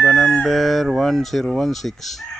Number 1016.